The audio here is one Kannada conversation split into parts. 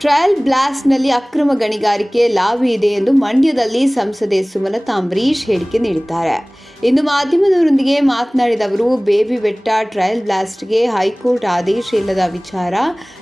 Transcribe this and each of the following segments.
ಟ್ರಯಲ್ ಬ್ಲಾಸ್ಟ್ನಲ್ಲಿ ಅಕ್ರಮ ಗಣಿಗಾರಿಕೆ ಲಾಭಿ ಇದೆ ಎಂದು ಮಂಡ್ಯದಲ್ಲಿ ಸಂಸದೆ ಸುಮಲತಾ ಅಂಬರೀಶ್ ಹೇಳಿಕೆ ನೀಡಿದ್ದಾರೆ. ಇನ್ನು ಮಾಧ್ಯಮದವರೊಂದಿಗೆ ಮಾತನಾಡಿದ ಅವರು, ಬೇಬಿ ಬೆಟ್ಟ ಟ್ರಯಲ್ ಬ್ಲಾಸ್ಟ್ಗೆ ಹೈಕೋರ್ಟ್ ಆದೇಶ ಇಲ್ಲದ ವಿಚಾರ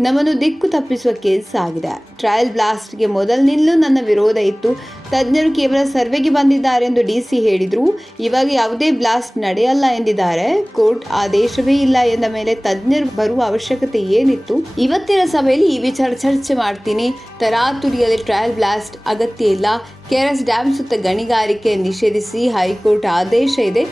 ನಮ್ಮನ್ನು ದಿಕ್ಕು ತಪ್ಪಿಸುವ ಕೇಸ್ ಆಗಿದೆ. ಟ್ರಯಲ್ ಬ್ಲಾಸ್ಟ್ಗೆ ಮೊದಲಿನಿಂದಲೂ ನನ್ನ ವಿರೋಧ ಇತ್ತು. ತಜ್ಞರು ಕೇವಲ ಸರ್ವೆಗೆ ಬಂದಿದ್ದಾರೆ ಎಂದು ಡಿಸಿ ಹೇಳಿದರು. ಇವಾಗ ಯಾವುದೇ ಬ್ಲಾಸ್ಟ್ ನಡೆಯಲ್ಲ ಎಂದಿದ್ದಾರೆ. ಕೋರ್ಟ್ ಆದೇಶವೇ ಇಲ್ಲ ಎಂದ ಮೇಲೆ ತಜ್ಞರು ಬರುವ ಅವಶ್ಯಕತೆ ಏನಿತ್ತು? ಇವತ್ತಿನ ಸಭೆಯಲ್ಲಿ ಈ ವಿಚಾರ ಚರ್ಚೆ ಮಾಡ್ತೀನಿ. ತರಾತುರಿಯಲ್ಲಿ ಟ್ರಯಲ್ ಬ್ಲಾಸ್ಟ್ ಅಗತ್ಯ ಇಲ್ಲ. ಕೆಆರ್ಎಸ್ ಡ್ಯಾಮ್ ಸುತ್ತ ಗಣಿಗಾರಿಕೆ ನಿಷೇಧಿಸಿ ಹೈಕೋರ್ಟ್ ಆದೇಶ ಇದೆ.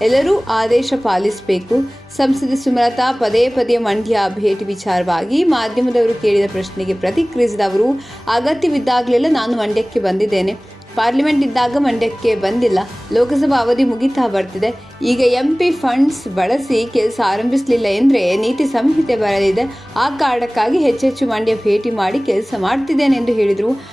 ಎಲ್ಲರೂ ಆದೇಶ ಪಾಲಿಸಬೇಕು. ಸಂಸದೆ ಸುಮಲತಾ ಪದೇ ಪದೇ ಮಂಡ್ಯ ಭೇಟಿ ವಿಚಾರವಾಗಿ ಮಾಧ್ಯಮದವರು ಕೇಳಿದ ಪ್ರಶ್ನೆಗೆ ಪ್ರತಿಕ್ರಿಯಿಸಿದ ಅವರು, ಅಗತ್ಯವಿದ್ದಾಗಲೆಲ್ಲ ನಾನು ಮಂಡ್ಯಕ್ಕೆ ಬಂದಿದ್ದೇನೆ. ಪಾರ್ಲಿಮೆಂಟ್ ಇದ್ದಾಗ ಮಂಡ್ಯಕ್ಕೆ ಬಂದಿಲ್ಲ. ಲೋಕಸಭಾ ಅವಧಿ ಮುಗಿತಾ ಬರ್ತಿದೆ. ಈಗ ಎಂ ಪಿ ಫಂಡ್ಸ್ ಬಳಸಿ ಕೆಲಸ ಆರಂಭಿಸಲಿಲ್ಲ ಎಂದರೆ ನೀತಿ ಸಂಹಿತೆ ಬರಲಿದೆ. ಆ ಕಾರಣಕ್ಕಾಗಿ ಹೆಚ್ಚೆಚ್ಚು ಮಂಡ್ಯ ಭೇಟಿ ಮಾಡಿ ಕೆಲಸ ಮಾಡ್ತಿದ್ದೇನೆ ಎಂದು ಹೇಳಿದರು.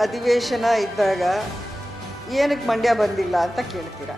ಅಧಿವೇಶನ ಇದ್ದಾಗ ಏನಕ್ಕೆ ಮಂಡ್ಯ ಬಂದಿಲ್ಲ ಅಂತ ಕೇಳ್ತೀರಾ?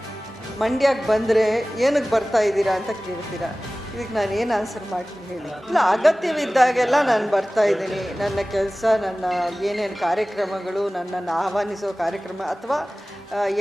ಮಂಡ್ಯಕ್ಕೆ ಬಂದರೆ ಏನಕ್ಕೆ ಬರ್ತಾ ಇದ್ದೀರಾ ಅಂತ ಕೇಳ್ತೀರಾ? ಇದಕ್ಕೆ ನಾನು ಏನು ಆನ್ಸರ್ ಮಾಡ್ತೀನಿ ಹೇಳಿ. ಇಲ್ಲ, ಅಗತ್ಯವಿದ್ದಾಗೆಲ್ಲ ನಾನು ಬರ್ತಾ ಇದ್ದೀನಿ. ನನ್ನ ಕೆಲಸ, ನನ್ನ ಏನೇನು ಕಾರ್ಯಕ್ರಮಗಳು, ನನ್ನನ್ನು ಆಹ್ವಾನಿಸೋ ಕಾರ್ಯಕ್ರಮ ಅಥವಾ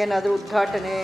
ಏನಾದರೂ ಉದ್ಘಾಟನೆ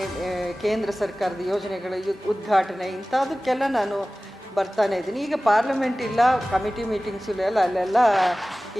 ಕೇಂದ್ರ ಸರ್ಕಾರದ ಯೋಜನೆಗಳ ಉದ್ಘಾಟನೆ ಇಂಥದಕ್ಕೆಲ್ಲ ನಾನು ಬರ್ತಾನೆ ಇದ್ದೀನಿ. ಈಗ ಪಾರ್ಲಿಮೆಂಟ್ ಇಲ್ಲ, ಕಮಿಟಿ ಮೀಟಿಂಗ್ಸ್ ಇಲ್ಲ ಅಲ್ಲ ಅಲ್ಲೆಲ್ಲ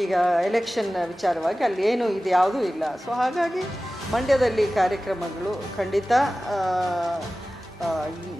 ಈಗ ಎಲೆಕ್ಷನ್ ವಿಚಾರವಾಗಿ ಅಲ್ಲಿ ಏನು ಇದು ಯಾವುದೂ ಇಲ್ಲ. ಸೊ ಹಾಗಾಗಿ ಮಂಡ್ಯದಲ್ಲಿ ಕಾರ್ಯಕ್ರಮಗಳು ಖಂಡಿತ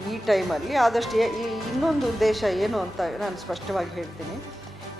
ಈ- ಟೈಮಲ್ಲಿ. ಆದಷ್ಟು ಈ, ಇನ್ನೊಂದು ಉದ್ದೇಶ ಏನು ಅಂತ ನಾನು ಸ್ಪಷ್ಟವಾಗಿ ಹೇಳ್ತೀನಿ.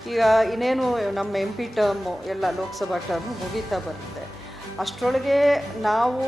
ಈಗ ಇನ್ನೇನು ನಮ್ಮ ಎಂ ಪಿ ಟರ್ಮು ಎಲ್ಲ ಲೋಕಸಭಾ ಟರ್ಮು ಮುಗೀತಾ ಬರುತ್ತೆ. ಅಷ್ಟರೊಳಗೆ ನಾವು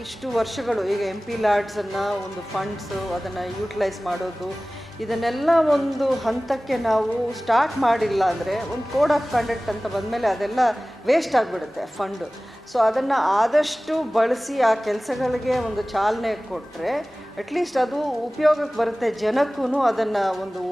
ಇಷ್ಟು ವರ್ಷಗಳು ಈಗ ಎಂ ಪಿ ಲಾಡ್ಸನ್ನು ಒಂದು ಫಂಡ್ಸು ಅದನ್ನು ಯೂಟಿಲೈಸ್ ಮಾಡೋದು ಇದನ್ನೆಲ್ಲ ಒಂದು ಹಂತಕ್ಕೆ ನಾವು ಸ್ಟಾರ್ಟ್ ಮಾಡಿಲ್ಲ ಅಂದರೆ ಒಂದು ಕೋಡ್ ಆಫ್ ಕಂಡಕ್ಟ್ ಅಂತ ಬಂದಮೇಲೆ ಅದೆಲ್ಲ ವೇಸ್ಟ್ ಆಗಿಬಿಡುತ್ತೆ ಫಂಡು ಸೊ ಅದನ್ನು ಆದಷ್ಟು ಬಳಸಿ ಆ ಕೆಲಸಗಳಿಗೆ ಒಂದು ಚಾಲನೆ ಕೊಟ್ಟರೆ ಅಟ್ಲೀಸ್ಟ್ ಅದು ಉಪಯೋಗಕ್ಕೆ ಬರುತ್ತೆ ಜನಕ್ಕೂ ಅದನ್ನು ಒಂದು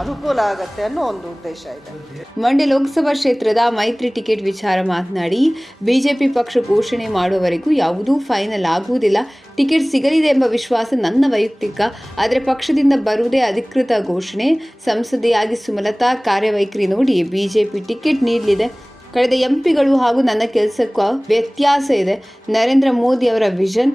ಅನುಕೂಲ ಆಗುತ್ತೆ ಅನ್ನೋ ಒಂದು ಉದ್ದೇಶ ಇದೆ. ಮಂಡ್ಯ ಲೋಕಸಭಾ ಕ್ಷೇತ್ರದ ಮೈತ್ರಿ ಟಿಕೆಟ್ ವಿಚಾರ ಮಾತನಾಡಿ, ಬಿಜೆಪಿ ಪಕ್ಷ ಘೋಷಣೆ ಮಾಡುವವರೆಗೂ ಯಾವುದೂ ಫೈನಲ್ ಆಗುವುದಿಲ್ಲ. ಟಿಕೆಟ್ ಸಿಗಲಿದೆ ಎಂಬ ವಿಶ್ವಾಸ ನನ್ನ ವೈಯಕ್ತಿಕ, ಆದರೆ ಪಕ್ಷದಿಂದ ಬರುವುದೇ ಅಧಿಕೃತ ಘೋಷಣೆ. ಸಂಸದೆಯಾಗಿ ಸುಮಲತಾ, ಕಾರ್ಯವೈಖರಿ ನೋಡಿ ಬಿಜೆಪಿ ಟಿಕೆಟ್ ನೀಡಲಿದೆ. ಕಳೆದ ಎಂಪಿಗಳು ಹಾಗೂ ನನ್ನ ಕೆಲಸಕ್ಕೂ ವ್ಯತ್ಯಾಸ ಇದೆ. ನರೇಂದ್ರ ಮೋದಿ ಅವರ ವಿಷನ್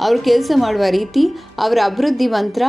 ಅವರು ಕೆಲಸ ಮಾಡುವ ರೀತಿ, ಅವರ ಅಭಿವೃದ್ಧಿ ಮಂತ್ರ,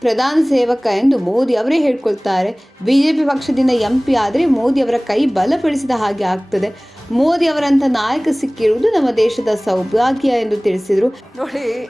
ಪ್ರಧಾನ ಸೇವಕ ಎಂದು ಮೋದಿ ಅವರೇ ಹೇಳ್ಕೊಳ್ತಾರೆ. ಬಿ ಜೆ ಪಿ ಪಕ್ಷದಿಂದ ಎಂಪಿ ಆದರೆ ಮೋದಿ ಅವರ ಕೈ ಬಲಪಡಿಸಿದ ಹಾಗೆ ಆಗ್ತದೆ. ಮೋದಿ ಅವರಂಥ ನಾಯಕ ಸಿಕ್ಕಿರುವುದು ನಮ್ಮ ದೇಶದ ಸೌಭಾಗ್ಯ ಎಂದು ತಿಳಿಸಿದರು. ನೋಡಿ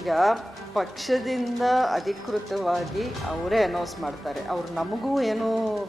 ಈಗ ಪಕ್ಷದಿಂದ ಅಧಿಕೃತವಾಗಿ ಅವರೇ ಅನೌನ್ಸ್ ಮಾಡ್ತಾರೆ. ಅವ್ರು ನಮಗೂ ಏನು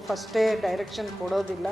ಫಸ್ಟೇ ಡೈರೆಕ್ಷನ್ ಕೊಡೋದಿಲ್ಲ.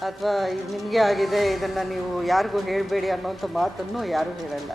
ಅಥವಾ ಇದು ನಿಮಗೆ ಆಗಿದೆ, ಇದನ್ನು ನೀವು ಯಾರಿಗೂ ಹೇಳಬೇಡಿ ಅನ್ನೋಂಥ ಮಾತನ್ನು ಯಾರೂ ಹೇಳಲ್ಲ.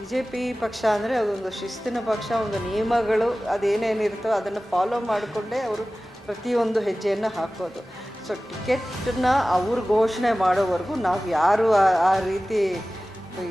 ಬಿ ಜೆ ಪಿ ಪಕ್ಷ ಅಂದರೆ ಅದೊಂದು ಶಿಸ್ತಿನ ಪಕ್ಷ, ಒಂದು ನಿಯಮಗಳು, ಅದೇನೇನಿರುತ್ತೋ ಅದನ್ನು ಫಾಲೋ ಮಾಡಿಕೊಂಡೇ ಅವರು ಪ್ರತಿಯೊಂದು ಹೆಜ್ಜೆಯನ್ನು ಹಾಕೋದು. ಸೊ ಟಿಕೆಟನ್ನ ಅವ್ರು ಘೋಷಣೆ ಮಾಡೋವರೆಗೂ ನಾವು ಯಾರು ಆ- ಆ ರೀತಿ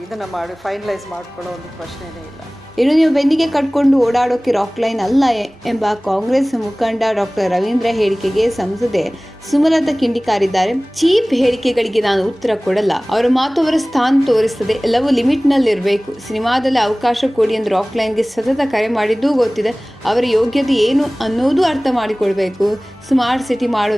ಇದನ್ನು ಮಾಡಿ ಫೈನಲೈಸ್ ಮಾಡ್ಕೊಳ್ಳೋ ಒಂದು ಪ್ರಶ್ನೆನೇ ಇಲ್ಲ. ಇನ್ನು ನೀವು ಬೆನ್ನಿಗೆ ಕಟ್ಕೊಂಡು ಓಡಾಡೋಕೆ ರಾಕ್ ಲೈನ್ ಅಲ್ಲ ಎಂಬ ಕಾಂಗ್ರೆಸ್ ಮುಖಂಡ ಡಾಕ್ಟರ್ ರವೀಂದ್ರ ಹೇಳಿಕೆಗೆ ಸಂಸದೆ ಸುಮಲತಾ ಕಿಂಡಿಕಾರಿದ್ದಾರೆ. ಚೀಪ್ ಹೇಳಿಕೆಗಳಿಗೆ ನಾನು ಉತ್ತರ ಕೊಡಲ್ಲ. ಅವರ ಮಾತು ಅವರ ಸ್ಥಾನ ತೋರಿಸ್ತದೆ. ಎಲ್ಲವೂ ಲಿಮಿಟ್ನಲ್ಲಿರಬೇಕು. ಸಿನಿಮಾದಲ್ಲಿ ಅವಕಾಶ ಕೊಡಿ ಎಂದು ರಾಕ್ ಲೈನ್ಗೆ ಸತತ ಕರೆ ಮಾಡಿದ್ದೂ ಗೊತ್ತಿದೆ. ಅವರ ಯೋಗ್ಯತೆ ಏನು ಅನ್ನೋದು ಅರ್ಥ ಮಾಡಿಕೊಳ್ಬೇಕು. ಸ್ಮಾರ್ಟ್ ಸಿಟಿ ಮಾಡುವ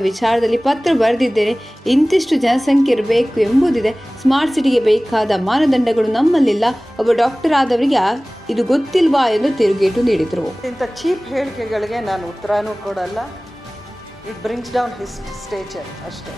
ವಿಚಾರದಲ್ಲಿ ಪತ್ರ ಬರೆದಿದ್ದೇನೆ. ಇಂತಿಷ್ಟು ಜನಸಂಖ್ಯೆ ಇರಬೇಕು ಎಂಬುದಿದೆ. ಸ್ಮಾರ್ಟ್ ಸಿಟಿಗೆ ಬೇಕಾದ ಮಾನದಂಡಗಳು ನಮ್ಮಲ್ಲಿಲ್ಲ. ಒಬ್ಬ ಡಾಕ್ಟರ್ ಆದವರಿಗೆ ಇದು ಗೊತ್ತಿಲ್ವಾ ಎಂದು ತಿರುಗೇಟು ನೀಡಿದರು. ಇಂಥ ಚೀಪ್ ಹೇಳಿಕೆಗಳಿಗೆ ನಾನು ಉತ್ತರನೂ ಕೊಡಲ್ಲ. It brings down his stature ಅಷ್ಟೇ.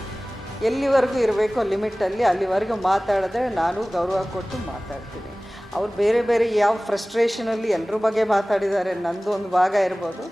ಎಲ್ಲಿವರೆಗೂ ಇರಬೇಕು ಲಿಮಿಟಲ್ಲಿ ಅಲ್ಲಿವರೆಗೂ ಮಾತಾಡಿದ್ರೆ ನಾನು ಗೌರವ ಕೊಟ್ಟು ಮಾತಾಡ್ತೀನಿ. ಅವ್ರು ಬೇರೆ ಬೇರೆ ಯಾವ ಫ್ರಸ್ಟ್ರೇಷನಲ್ಲಿ ಎಲ್ಲರ ಬಗ್ಗೆ ಮಾತಾಡಿದ್ದಾರೆ ನಂದು ಒಂದು ಭಾಗ ಇರ್ಬೋದು.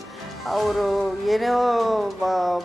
ಅವರು ಏನೋ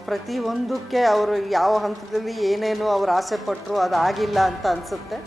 ಪ್ರತಿಯೊಂದಕ್ಕೆ ಅವರು ಯಾವ ಹಂತದಲ್ಲಿ ಏನೇನು ಅವ್ರು ಆಸೆ ಪಟ್ಟರು ಅದು ಆಗಿಲ್ಲ ಅಂತ ಅನಿಸುತ್ತೆ.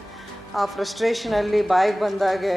ಆ ಫ್ರಸ್ಟ್ರೇಷನಲ್ಲಿ ಬಾಯಿಗೆ ಬಂದಾಗೆ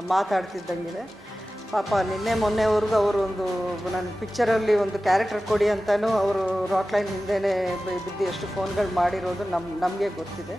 ಮಾತಾಡ್ತಿದ್ದಂಗಿದೆ. ಪಾಪ ನಿನ್ನೆ ಮೊನ್ನೆವರೆಗೂ ಅವರು ಒಂದು ನನ್ನ ಪಿಕ್ಚರಲ್ಲಿ ಒಂದು ಕ್ಯಾರೆಕ್ಟರ್ ಕೊಡಿ ಅಂತಲೂ ಅವರು ರಾಕ್ಲೈನ್ ಹಿಂದೆನೇ ಬಿದ್ದು ಎಷ್ಟು ಫೋನ್ಗಳು ಮಾಡಿರೋದು ನಮ್ಮ ನಮಗೆ ಗೊತ್ತಿದೆ.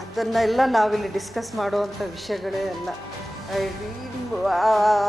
ಅದನ್ನೆಲ್ಲ ನಾವಿಲ್ಲಿ ಡಿಸ್ಕಸ್ ಮಾಡುವಂಥ ವಿಷಯಗಳೇ ಅಲ್ಲ.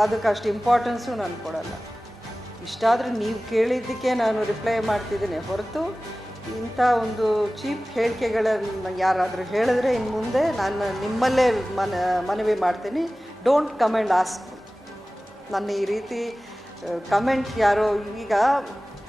ಅದಕ್ಕೆ ಅಷ್ಟು ಇಂಪಾರ್ಟೆನ್ಸು ನಾನು ಕೊಡಲ್ಲ. ಇಷ್ಟಾದರೂ ನೀವು ಕೇಳಿದ್ದಕ್ಕೆ ನಾನು ರಿಪ್ಲೈ ಮಾಡ್ತಿದ್ದೀನಿ. ಹೊರತು ಇಂಥ ಒಂದು ಚೀಪ್ ಹೇಳಿಕೆಗಳನ್ನು ಯಾರಾದರೂ ಹೇಳಿದ್ರೆ ಇನ್ನು ಮುಂದೆ ನಾನು ನಿಮ್ಮಲ್ಲೇ ಮನ, ಮನವಿ ಮಾಡ್ತೀನಿ. ಡೋಂಟ್ ಕಮೆಂಡ್ ಆಸ್ಕ್ ನನ್ನ ಈ ರೀತಿ ಕಮೆಂಟ್ ಯಾರೋ ಈಗ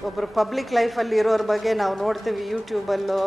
ಒಬ್ಬರು ಪಬ್ಲಿಕ್ ಲೈಫಲ್ಲಿ ಇರೋರ ಬಗ್ಗೆ ನಾವು ನೋಡ್ತೀವಿ. ಯೂಟ್ಯೂಬಲ್ಲೋ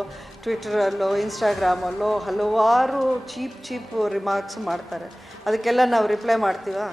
ಟ್ವಿಟರಲ್ಲೋ ಇನ್ಸ್ಟಾಗ್ರಾಮಲ್ಲೋ ಹಲವಾರು ಚೀಪ್ ಚೀಪ್ ರಿಮಾರ್ಕ್ಸ್ ಮಾಡ್ತಾರೆ. ಅದಕ್ಕೆಲ್ಲ ನಾವು ರಿಪ್ಲೈ ಮಾಡ್ತೀವಾ?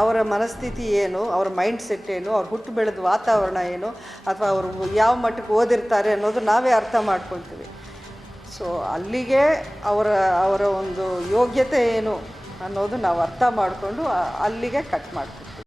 ಅವರ ಮನಸ್ಥಿತಿ ಏನು, ಅವ್ರ ಮೈಂಡ್ ಸೆಟ್ ಏನು, ಅವ್ರು ಹುಟ್ಟು ಬೆಳೆದ ವಾತಾವರಣ ಏನು, ಅಥವಾ ಅವರು ಯಾವ ಮಟ್ಟಕ್ಕೆ ಓದಿರ್ತಾರೆ ಅನ್ನೋದು ನಾವೇ ಅರ್ಥ ಮಾಡ್ಕೊಳ್ತೀವಿ. ಸೊ ಅಲ್ಲಿಗೆ ಅವರ ಅವರ ಒಂದು ಯೋಗ್ಯತೆ ಏನು ಅನ್ನೋದು ನಾವು ಅರ್ಥ ಮಾಡಿಕೊಂಡು ಅಲ್ಲಿಗೆ ಕಟ್ ಮಾಡ್ತೀವಿ.